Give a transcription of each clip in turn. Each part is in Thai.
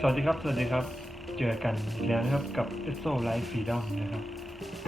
สวัสดีครับ สวัสดีครับ เจอกันอีกแล้วนะครับกับ e s o Life Freedom นะครับ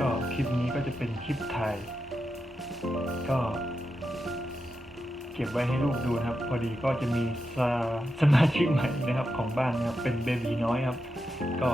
ก็คลิปนี้ก็จะเป็นคลิปถ่าย ก็ เก็บไว้ให้ลูกดูนะครับ พอดีก็จะมีสาสมาชิกใหม่นะครับ ของบ้านนะครับ เป็นเบบีน้อยครับ ก็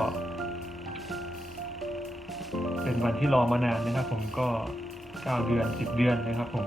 เป็นวันที่รอมานานนะครับ ผมก็ 9 เดือน 10 เดือนนะครับผม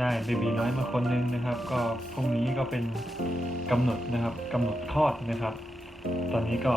ได้เบบีน้อยมาคนนึงนะครับ ก็พรุ่งนี้ก็เป็นกำหนดนะครับกำหนดคลอดนะครับ ตอนนี้ก็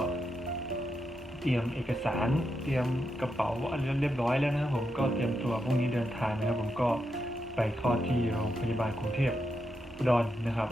เตรียมเอกสารเตรียมกระเป๋าอะไรเรียบร้อยแล้วนะครับผมก็เตรียมตัวพรุ่งนี้เดินทางนะครับ ผมก็ไปคลอดที่โรงพยาบาลกรุงเทพอุดรนะครับ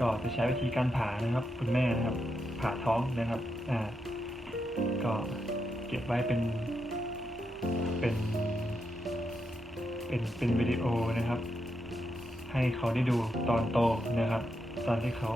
ก็จะใช้วิธีการผ่านะครับ คุณแม่นะครับ ผ่าท้องนะครับอ่าก็เก็บไว้เป็นเป็น เป็นเป็นวิดีโอนะครับ ให้เขาได้ดูตอนโตนะครับ ตอนที่เขา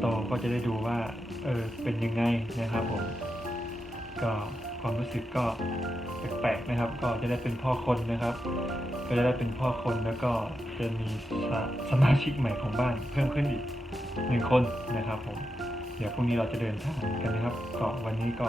โตก็จะได้ดูว่าเออเป็นยังไงนะครับผมก็ความรู้สึกก็แปลกๆนะครับ ก็จะได้เป็นพ่อคนนะครับ ก็จะได้เป็นพ่อคนแล้วก็จะมีสสมาชิกใหม่ของบ้านเพิ่มขึ้นอีกหนึ่งคนนะครับผมเดี๋ยวพรุ่งนี้เราจะเดินทางกันนะครับ ก็วันนี้ก็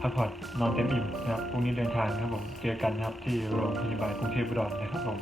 พักผ่อนนอนเต็มอิ่มนะครับพรุ่งนี้เดินทางนะครับผมเจอกันนะครับที่โรงพยาบาลกรุงเทพอุดรนะครับผม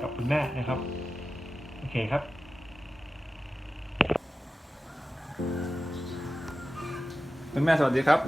กับคุณแม่นะครับ โอเคครับคุณแม่สวัสดีครับ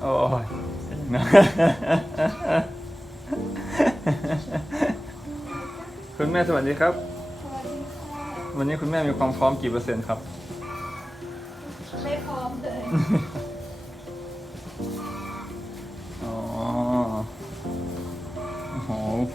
โอ้ยนะคุณแม่สวัสดีครับ วันนี้คุณแม่มีความพร้อมกี่เปอร์เซ็นต์ครับ ไม่พร้อมเลย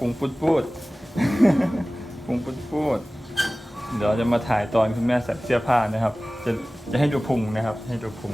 งปุดปูดพุงปุดปูด เดี๋ยวจะมาถ่ายตอนคุณแม่ใส่เสื้อผ้านะครับ จะจะให้ดูพุงนะครับ ให้ดูพุง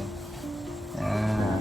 อ่า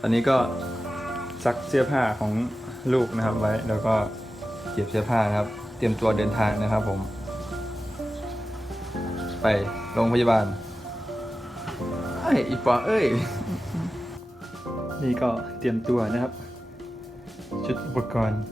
ตอนนี้ก็ซักเสื้อผ้าของลูกนะครับไว้ แล้วก็เก็บเสื้อผ้านะครับ เตรียมตัวเดินทางนะครับผม ไปโรงพยาบาลเอ้ยอีปอเอ้ย นี่ก็เตรียมตัวนะครับ ชุดอุปกรณ์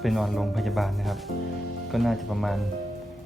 ไปนอนโรงพยาบาลนะครับ ก็น่าจะประมาณ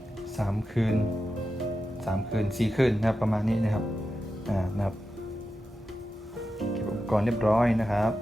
3 คืน 3 คืน 4 คืนนะครับประมาณนี้นะครับอ่านะครับเก็บอุปกรณ์เรียบร้อยนะครับ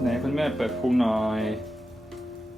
ไหนคุณแม่เปิดพุงหน่อย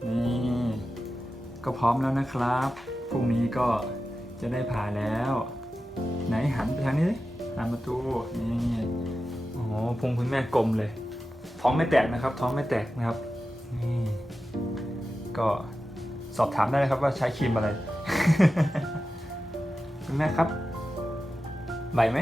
นี่ก็พร้อมแล้วนะครับพรุ่งนี้ก็จะได้ผ่าแล้ว ไหนหันไปทางนี้หันประตูนี่ อ้โหพุงคุณแม่กลมเลย ท้องไม่แตกนะครับ ท้องไม่แตกนะครับนี่ก็สอบถามได้นะครับว่าใช้ครีมอะไร คุณแม่ครับไหวไหม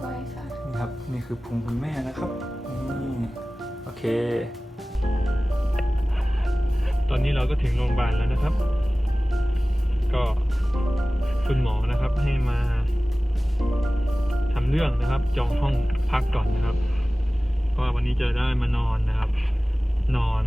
ไว้ค่ะนี่ครับ นี่คือพุงคุณแม่นะครับนี่โอเค ตอนนี้เราก็ถึงโรงพยาบาลแล้วนะครับ ก็คุณหมอนะครับให้มาทำ เรื่องนะครับ จองห้องพักก่อนนะครับ เพราะวันนี้จะได้มานอนนะครับ นอน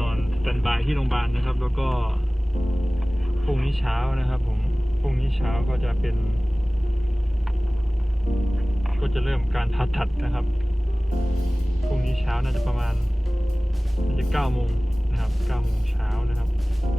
นอนสแตนบายที่โรงพยาบาลนะครับ แล้วก็พรุ่งนี้เช้านะครับ ผมพรุ่งนี้เช้าก็จะเป็น ก็จะเริ่มการผ่าตัดนะครับพรุ่งนี้เช้าน่าจะประมาณน่าจะเก้าโมงนะครับเก้าโมงเช้านะครับ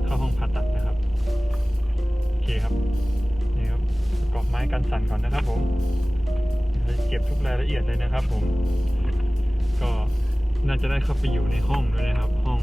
เข้าห้องผ่าตัดนะครับ โอเคครับ นี่ครับประกอบไม้กันสั่นก่อนนะครับผมเก็บทุกรายละเอียดเลยนะครับ ผม ก็น่าจะได้เข้าไปอยู่ในห้องด้วยนะครับ ห้อง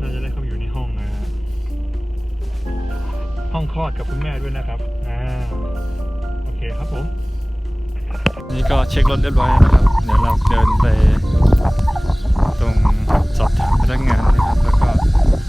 น่าจะได้เข้าไปอยู่ในห้องนะฮะห้องคลอดกับคุณแม่ด้วยนะครับอ่าโอเคครับผม นี่ก็เช็ครถเรียบร้อยนะครับ เดี๋ยวเราเดินไปตรงสอบถามพนักงานนะครับ แล้วก็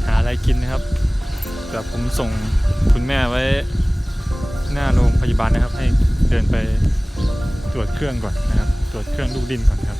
หาอะไรกินนะครับเดี๋ยวผมส่งคุณแม่ไว้ หน้าโรงพยาบาลนะครับ ให้เดินไปตรวจเครื่องก่อนนะครับ ตรวจเครื่องลูกดินก่อนครับ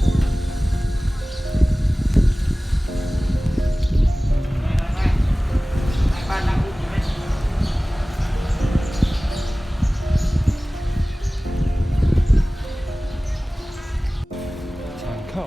ทางเข้า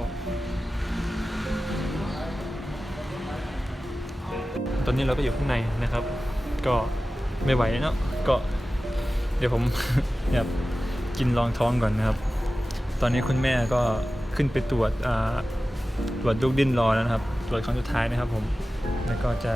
ตอนนี้เราก็อยู่ข้างในนะครับ ก็ไม่ไหวเนาะก็ เดี๋ยวผมแบบกินรองท้องก่อนนะครับ ตอนนี้คุณแม่ก็ขึ้นไปตรวจตรวจลูกดิ้นรอแล้วนะครับ ตรวจครั้งสุดท้ายนะครับ ผม แล้วก็จะ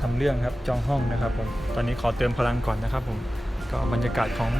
ทำเรื่องครับจองห้องนะครับผม ตอนนี้ขอเติมพลังก่อนนะครับ ผม ก็บรรยากาศของ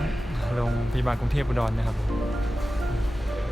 โรงพยาบาลกรุงเทพอุดรนะครับผม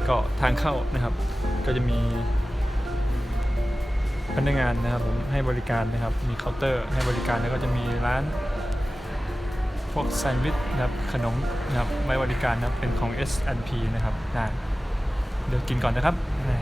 ก็ทางเข้านะครับ ก็จะมีพนักงานนะครับผมให้บริการนะครับ มีเคาน์เตอร์ให้บริการแล้วก็จะมีร้าน วกแซนด์วิชนะครับขนมนะครับไว้บริการนะครับเป็นของ S&P นะครับได้เดี๋ยวกินก่อนนะครับนะ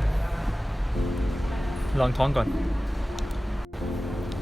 ลองท้องก่อน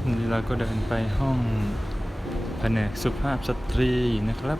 นี่เราก็เดินไปห้องแผนกสุภาพสตรีนะครับ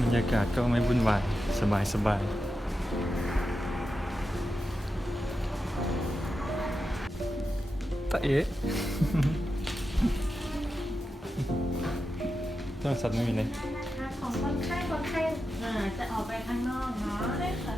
บรรยากาศก็ไม่วุ่นวาย สบายสบายตะเอ๊ะโทรศัพท์ไม่มีเลยค่ะของคนไข้คนไข้เอ่อจะออกไปข้างนอกเนาะ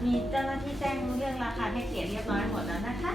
มีเจ้าหน้าที่แจ้งเรื่องราคาให้เกียรติเรียบร้อยหมดแล้วนะคะ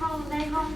ห้องได้ห้อง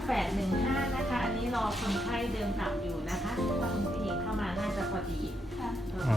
815 นะคะ อันนี้รอคนไข้เดินกลับอยู่นะคะถ้าคุณผู้หญิงเข้ามาน่าจะพอดีค่ะโอเคค่ะ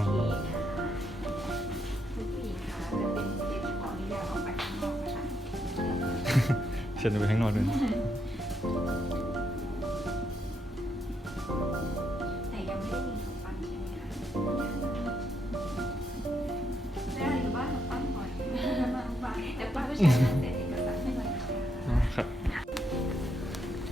คุณผู้หญิงคะจะเป็นเด็กขออนุญาตออกไปข้างนอกนะคะเชิญไปข้างนอกด้วย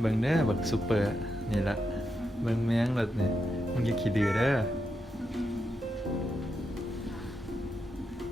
เบิ่งเด้อบักซูเปอร์นี่ละเบิ่งแมงรถนี่มึงอย่าขี้ดื้อเด้อ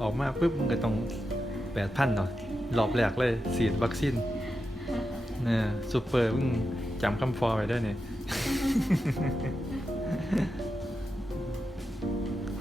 ออกมาปุ๊บมึงก็ต้องแปดพันเนาะรอบแรกเลยฉีดวัคซีนเนี่ยซูเปอร์มึงจำคำฟอไว้ด้วยเนี่ย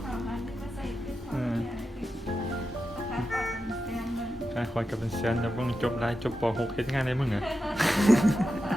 ความรักที่ก็ใส่ขึ้นความแก่นะคะก่อนเป็นแฟนเลยค่าคอยกับเป็นแสนแล้วมึงจบได้จบป .6 เฮ็ดงานได้มึงเหรอใ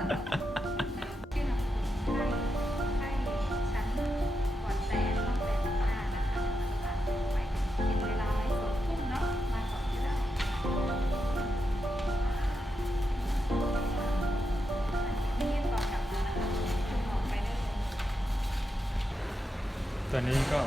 ตอนนี้ก็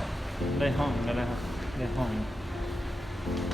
ได้ห้องแล้วนะครับ ได้ห้อง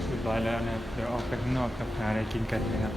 เรียบร้อยแล้วนะครับเดี๋ยวออกไปข้างนอกครับหาอะไรกินกันนะครับ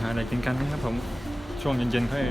หาอะไรกินกันนะครับผมช่วงเย็นๆค่อย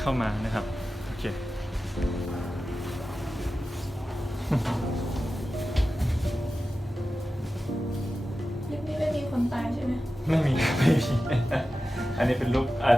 เข้ามานะครับ โอเค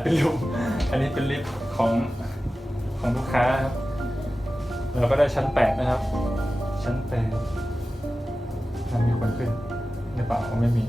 เป็นรูปอันนี้เป็นลิฟต์ของของลูกค้าครับ เราก็ได้ชั้นแปดนะครับ ชั้นแปดมันมีคนขึ้นในป่าคงไม่มี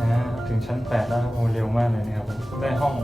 นะถึงชั้นแปดแล้วครับโอ้เร็วมากเลยนะครับผมได้ห้อง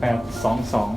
แปดสองสอง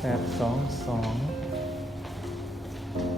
แปดสองสอง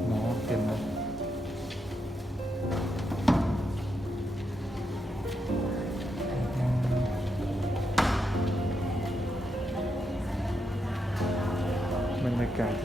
หมอเต็มเลย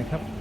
นะครับครับ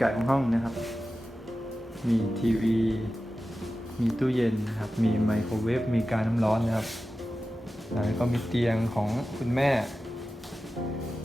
กาศของห้องนะครับ มีทีวี มีตู้เย็นนะครับ มีไมโครเวฟ มีการน้ำร้อนนะครับ แล้วก็มีเตียงของคุณแม่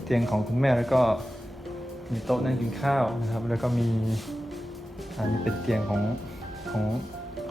เตียงของคุณแม่แล้วก็มีโต๊ะนั่งกินข้าวนะครับ แล้วก็มีอันนี้เป็นเตียงของของ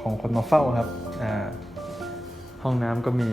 ของคนมาเฝ้าครับ อ่า ห้องน้ำก็มี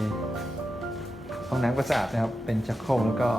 ห้องน้ำก็สะอาดนะครับ เป็นชักโครกแล้วก็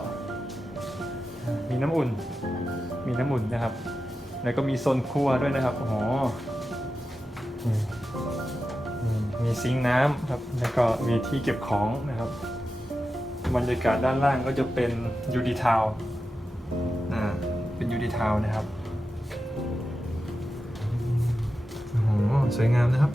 มีน้ำอุ่น มีน้ำอุ่นนะครับ แล้วก็มีโซนครัวด้วยนะครับโอ้โหมีซิงค์น้ำครับแล้วก็มีที่เก็บของนะครับบรรยากาศด้านล่างก็จะเป็นยูดีทาวอ่าเป็นยูดีทาวนะครับโอ้โหสวยงามนะครับ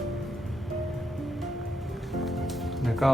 แล้วก็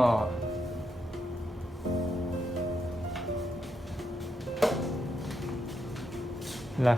ล่ะ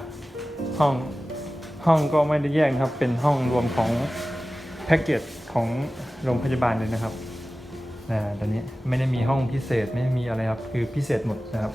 ห้องห้องก็ไม่ได้แยกนะครับ เป็นห้องรวมของแพ็กเกจของโรงพยาบาลเลยนะครับอ่าตอนนี้ไม่ได้มีห้องพิเศษไม่ได้มีอะไรครับ คือพิเศษหมดนะครับ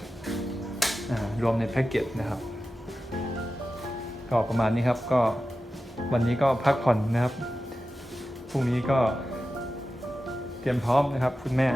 รวมในแพ็กเกจนะครับ ก็ประมาณนี้ครับก็วันนี้ก็พักผ่อนนะครับพรุ่งนี้ก็เตรียมพร้อมนะครับ คุณแม่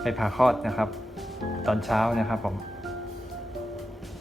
ไปผ่าคลอดนะครับ ตอนเช้านะครับผม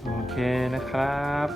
โอเคนะครับ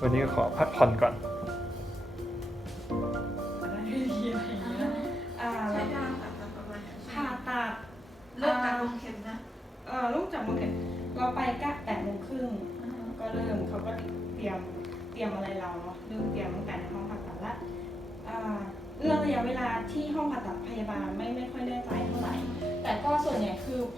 วันนี้ก็ขอพักผ่อนก่อน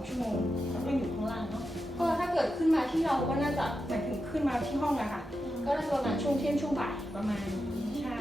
2 ชั่วโมงแล้วก็อยู่ข้างล่างเนาะก็ถ้าเกิดขึ้นมาที่เราก็น่าจะหมายถึงขึ้นมาที่ห้องอะค่ะ ก็น่าจะประมาณช่วงเที่ยงช่วงบ่ายประมาณนี้ใช่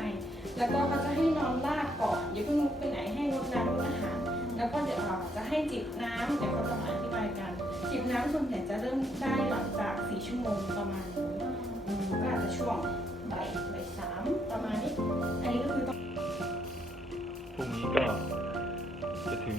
แล้วก็เขาจะให้นอนลากก่อนอย่าเพิ่งไปไหนให้งดน้ำงดอาหาร แล้วก็เดี๋ยวเราจะให้จิบน้ำเดี๋ยวก็จะมาอธิบายกัน จิบน้ำส่วนใหญ่จะเริ่มได้หลังจาก 4 ชั่วโมงประมาณก็อาจจะช่วงบ่ายบ่ายสามประมาณนี้ อันนี้ก็คือต้อง พรุ่งนี้ก็จะถึง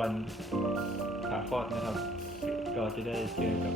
วันผ่าคลอดนะครับ ก็จะได้เจอกับ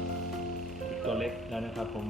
ตัวเล็กแล้วนะครับผม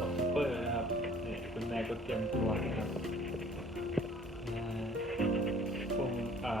บอกซูเปอร์นะครับเนี่ยคุณแม่ก็เตรียมตัวนะครับอ่าพรุ่งอ่า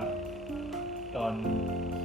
ตอน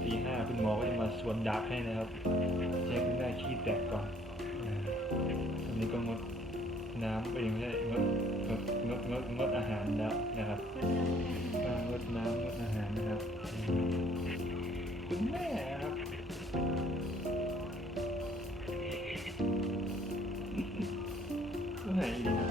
ตีห้าคุณหมอก็จะมาสวมดักให้นะครับ ใช้คุณแม่ขี้แตกก่อนอ่าตอนนี้ก็งด น้ำเองไม่ใช่งดงดงดงดงดอาหารแล้วนะครับการงดน้ำงดอาหารนะครับคุณแม่ครับผู้ไหนดีนะ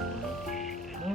อ่า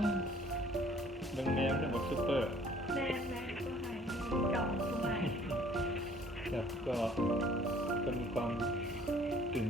ดังแมวเนี่ยบอกซูเปอร์แม่แม่ก็หายจองทุกใหม่ครับก็ก็มีความตื่น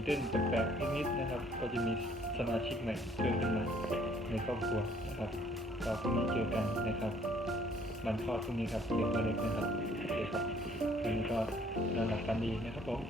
เต้นแปลกๆนิดๆนะครับ ก็จะมีสมาชิกใหม่เพิ่มขึ้นมาในครอบครัวนะครับก็พรุ่งนี้เจอกันนะครับมันทอดพรุ่งนี้ครับเด็กตัวเล็กนะครับโอเคครับวันนี้ก็นอนหลับกันดีนะครับผม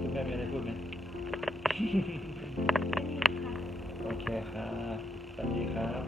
คุณแม่มีอะไรพูดไหมโอเคครับสวัสดีครับ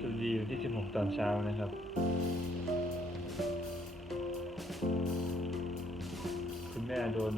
สวัสดีอยู่ที่16ตอนเช้านะครับ ม่โดน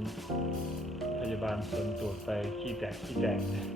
พยาบาลส่วนตรวจไปขี้แตกขี้แดงเลย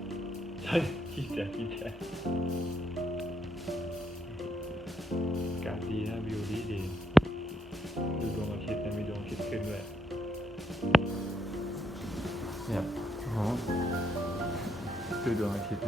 ใช่ขี้แตกขี้แดงอากาศดีนะวิวดีดีดูดวงอาทิตย์นะมีดวงอาทิตย์ขึ้นด้วยเนี่ยโอ้ดูดวงอาทิตย์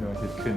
ดวงอาทิตย์ขึ้น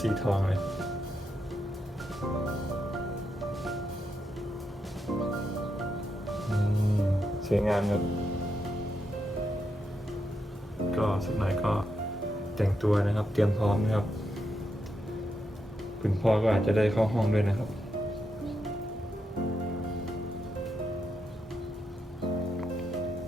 สีทองเลยอืมสวยงามครับ ก็สักหน่อยก็แต่งตัวนะครับ เตรียมพร้อมนะครับ คุณพ่อก็อาจจะได้เข้าห้องด้วยนะครับ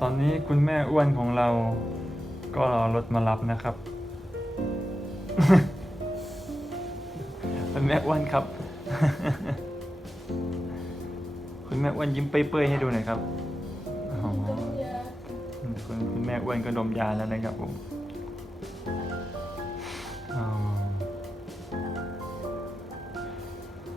ตอนนี้คุณแม่อ้วนของเราก็รอรถมารับนะครับ คุณแม่อ้วนครับ คุณแม่อ้วนยิ้มเปื่อยๆให้ดูหน่อยครับอ๋อคุณคุณแม่อ้วนก็ดมยาแล้วนะครับผมอ๋อ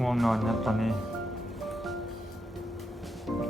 ง่วงนอนครับตอนนี้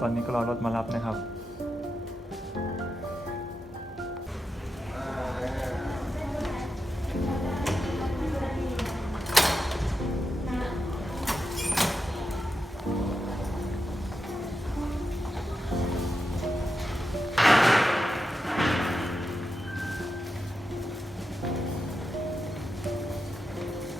ตอนนี้ก็รอรถมารับนะครับ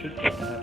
ชุดก่อนนะครับ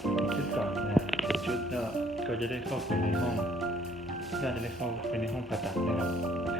เปลี่ยนชุดก่อนนะเปลี่ยนชุดก็ก็จะได้เข้าไปในห้องน่าจะได้เข้าไปในห้องผ่าตัดนะครับ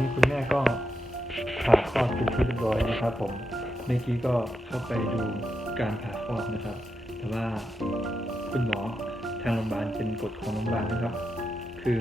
นี้คุณแม่ก็ผ่าคลอดเป็นที่เรียบร้อยนะครับ ผมเมื่อกี้ก็เข้าไปดูการผ่าคลอดนะครับ แต่ว่าคุณหมอทางโรงพยาบาลเป็นกฎของโรงพยาบาลนะครับ คือ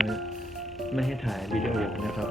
ไม่ให้ถ่ายวิดีโอนะครับ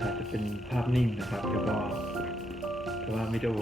ถ่ายจะเป็นภาพนิ่งนะครับแล้วก็แต่ว่าวิดีโอ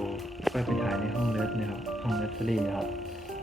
ก็ไปถ่ายในห้องเนิร์สนะครับ ห้องเนิร์สเซอรี่นะครับ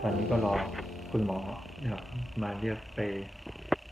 ตอนนี้ก็รอคุณหมอนะครับ มาเรียกไป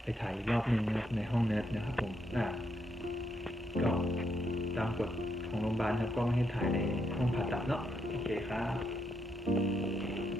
ไปถ่ายรอบหนึงนะครับในห้องเนิร์สนะครับผมอ่า ก็ตามกฎของโรงพยาบาลครับก็ไม่ให้ถ่ายในห้องผ่าตัดเนาะโอเคครับ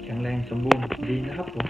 แข็งแรงสมบูรณ์ดีนะครับผม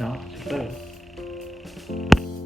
เนาะซูเปอร์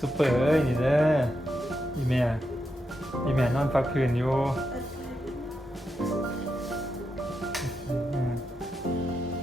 ซุปเปอร์เอ้ยนี่เด้ออีแม่อีแม่นอนพักพื้นอยู่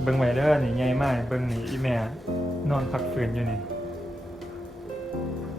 เบิ่งไว้เด้อนี่ใหญ่มากเบิ่งนี่อีแม่นอนพักพื้นอยู่นี่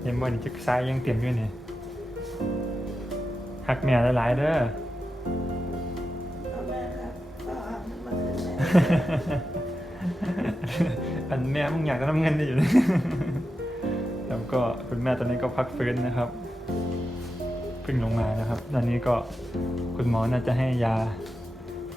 เห็นบ่นี่จักซ้ายยังเต็มอยู่นี่หักแม่หลายๆเด้อเอาแม่ครับก็เอามาคืนแม่มึงอยากจะทำเงินดีอยู่เลย ก็คุณแม่ตอนนี้ก็พักฟื้นนะครับเพิ่งลงมานะครับตอนนี้ก็คุณหมอน่าจะให้ยา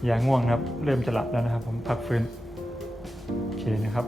ยาง่วงครับ เริ่มจะหลับแล้วนะครับ ผมพักฟื้นโอเคนะครับ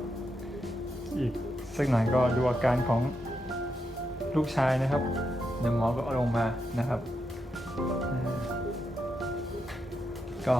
อีกสักหน่อยก็ดูอาการของลูกชายนะครับเดี๋ยวหมอก็เอาลงมานะครับ ก็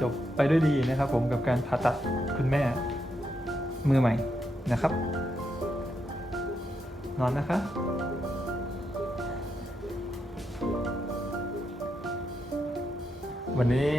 จบไปด้วยดีนะครับ ผมกับการผ่าตัดคุณแม่มือใหม่นะครับ นอนนะคะวันนี้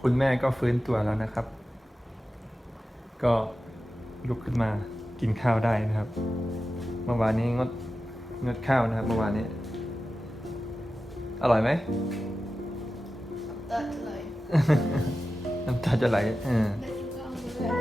คุณแม่ก็ฟื้นตัวแล้วนะครับ ก็ลุกขึ้นมากินข้าวได้นะครับ เมื่อวานนี้งดงดข้าวนะครับ เมื่อวานนี้ อร่อยไหมตัดเลยน้ำตาจะไหลเออได้กินข้าวมื้อแรก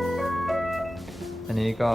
อันนี้ก็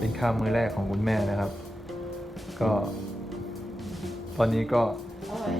เป็นข้าวมื้อแรกของคุณแม่นะครับ ก็ ตอนนี้ก็อร่อย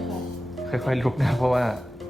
ค่ะค่อยๆลุกนะ เพราะว่า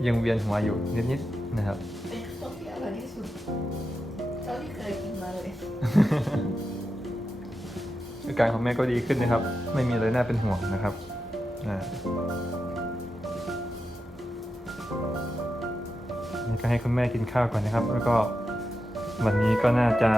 ยังเวียนหัวอยู่นิดๆนะครับ เป็นข้าวที่อร่อยที่สุดเท่าที่เคยกินมาเลย อาการของแม่ก็ดีขึ้นนะครับ ไม่มีอะไรน่าเป็นห่วงนะครับอ่านี่ก็ให้คุณแม่กินข้าวก่อนนะครับ แล้วก็วันนี้ก็น่าจะ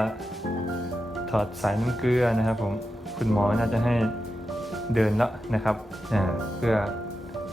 ถอดสายน้ำเกลือนะครับผมคุณหมอน่าจะให้เดินแล้วนะครับอ่าเพื่อ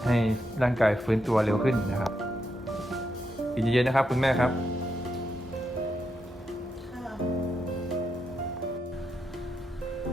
ให้ให้ร่างกายฟื้นตัวเร็วขึ้นนะครับกินเยอะๆนะครับ คุณแม่ครับ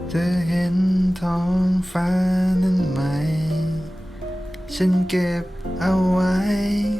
เธอเห็นท้องฟ้านั้นไหม ฉันเก็บเอาไว้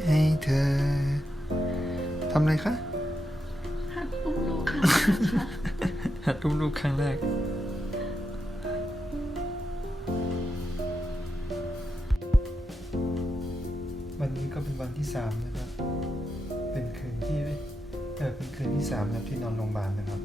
ให้เธอทำอะไรคะ หัดอุ้มลูกค รั้งแรกวันนี้ก็เป็นวันที่สามนะครับ เป็นคืนที่เออเป็นคืนที่สามนะครับที่นอนโรงพยาบาลนะครับ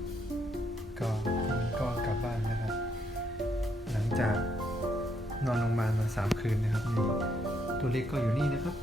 ก็พรุ่งนี้ก็กลับบ้านนะครับ หลังจากนอนโรงพยาบาลมาสามคืนนะครับนี่ตัวเล็กก็อยู่นี่นะครับ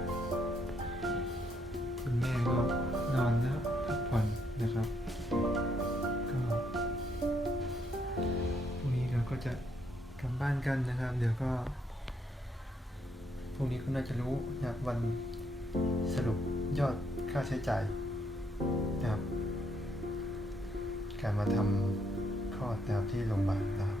การมาทำคลอดนะครับที่โรงพยาบาลนะครับ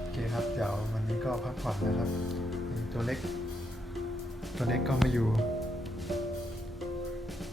โอเคครับเดี๋ยววันนี้ก็พักผ่อนนะครับตัวเล็ก ตัวเล็กก็มาอยู่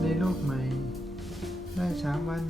ในโลกใหม่ได้สามวัน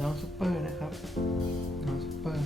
น้องซุปเปอร์นะครับน้องซุปเปอร์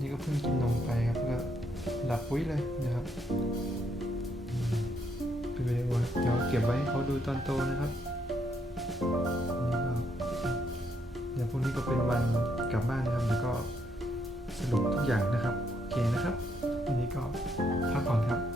นี่ก็เพิ่งกินนมไปครับก็หลับปุ้ยเลยนะครับเป็นไปได้ว่าเดี๋ยวเก็บไว้ให้เขาดูตอนโตนะครับ รุ่งนี้ก็เป็นวันกลับบ้านนะครับแล้วก็สรุปทุกอย่างนะครับ โอเคนะครับวันนี้ก็พักก่อนครับ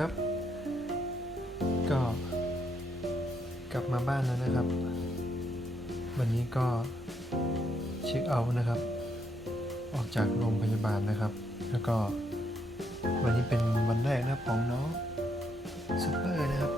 ครับ ก็กลับมาบ้านแล้วนะครับ วันนี้ก็เช็คเอาท์นะครับ ออกจากโรงพยาบาลนะครับ แล้วก็วันนี้เป็นวันแรกนะของน้องซูเปอร์นะครับ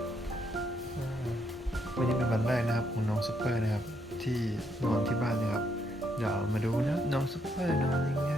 วันนี้เป็นวันแรกนะครับของน้องซูเปอร์นะครับ ที่นอนที่บ้านนะครับเดี๋ยวมาดูนะน้องซูเปอร์นอนยังไง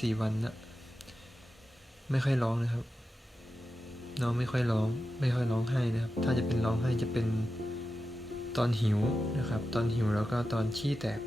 สี่วันนะไม่ค่อยร้องนะครับ น้องไม่ค่อยร้อง ไม่ค่อยร้องไห้นะครับ ถ้าจะเป็นร้องไห้จะเป็นตอนหิวนะครับ ตอนหิวแล้วก็ตอนขี้แตก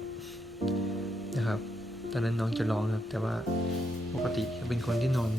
นะครับ ตอนนั้นน้องจะร้องนะครับ แต่ว่าปกติจะเป็นคนที่นอน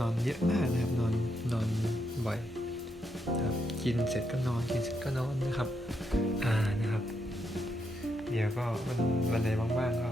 นอนเยอะมากนะครับ นอนนอนบ่อยนะครับกินเสร็จก็นอนกินเสร็จก็นอนนะครับ อ่านะครับ เดี๋ยวก็วันวันไหนว่างๆก็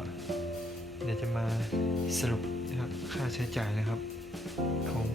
เดี๋ยวจะมาสรุป ค่าใช้จ่ายนะครับ ของ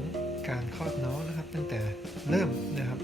การคลอดน้องนะครับ ตั้งแต่เริ่มนะครับ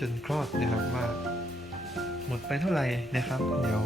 จนคลอดนะครับว่า หมดไปเท่าไหร่นะครับ เดี๋ยว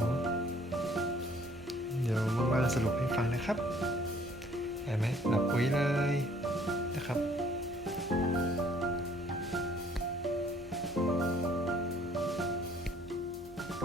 เดี๋ยวว่างๆสรุปให้ฟังนะครับเห็นไหมหลับปุ๋ยเลยนะครับ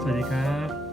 สวัสดีครับ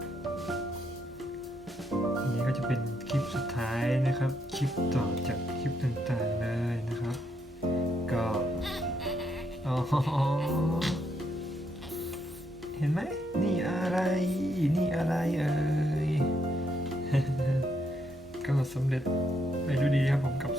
เห็นไหม นี่อะไร นี่อะไรเอ่ย ก็สำเร็จไปดูดีครับผมกับ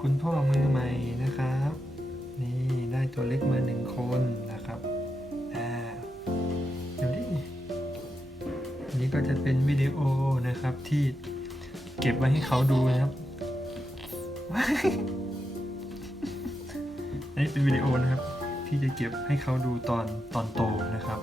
คุณพ่อมือใหม่นะครับ นี่ได้ตัวเล็กมาหนึ่งคนนะครับอ่าเดี๋ยวดิอันนี้ก็จะเป็นวิดีโอนะครับที่เก็บไว้ให้เขาดูนะครับอันนี้เป็นวิดีโอนะครับ ที่จะเก็บให้เขาดูตอนตอนโตนะครับ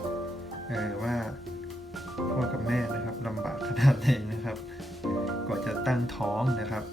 เออว่าพ่อกับแม่นะครับลำบากขนาดไหนนะครับกว่าจะตั้งท้องนะครับ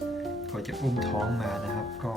กว่าจะอุ้มท้องมานะครับ ก็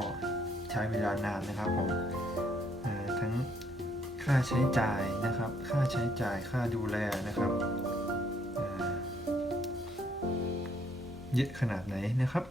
ใช้เวลานานนะครับผมทั้งค่าใช้จ่ายนะครับ ค่าใช้จ่ายค่าดูแลนะครับเยอะขนาดไหนนะครับ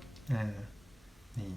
นี่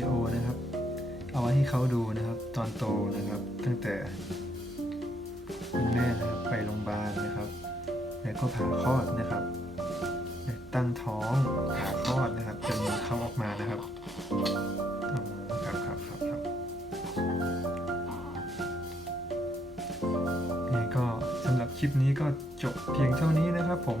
ลิปนี้ก็จบเพียงเท่านี้นะครับ ผม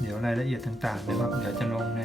เดี๋ยวรายละเอียดต่างๆนะครับ เดี๋ยวจะลงใน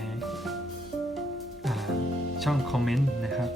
ช่องคอมเมนต์นะครับ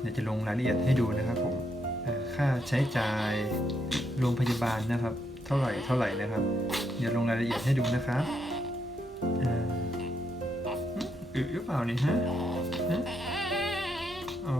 เดี๋ยวจะลงรายละเอียดให้ดูนะครับ ผมค่าใช้จ่ายโรงพยาบาลนะครับ เท่าไหร่เท่าไหร่นะครับ เดี๋ยวลงรายละเอียดให้ดูนะครับอ่าอึหรือเปล่านี่ฮะเอา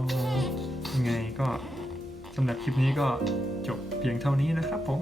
ยังไงก็สำหรับคลิปนี้ก็จบเพียงเท่านี้นะครับผม